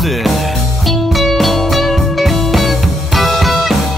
busted.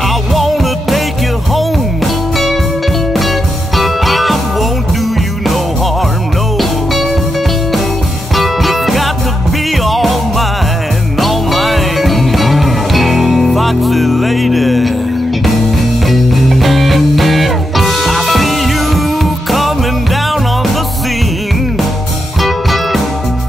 I wanna take you home. I won't do you no harm, no. You've got to be all mine, all mine, foxy lady.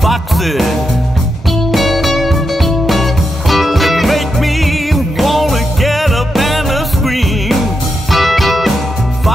foxy.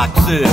Foxy.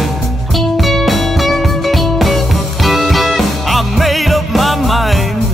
I made up my mind.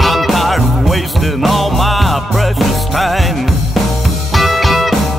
I'm tired of wasting all my precious time.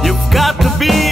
You've got to be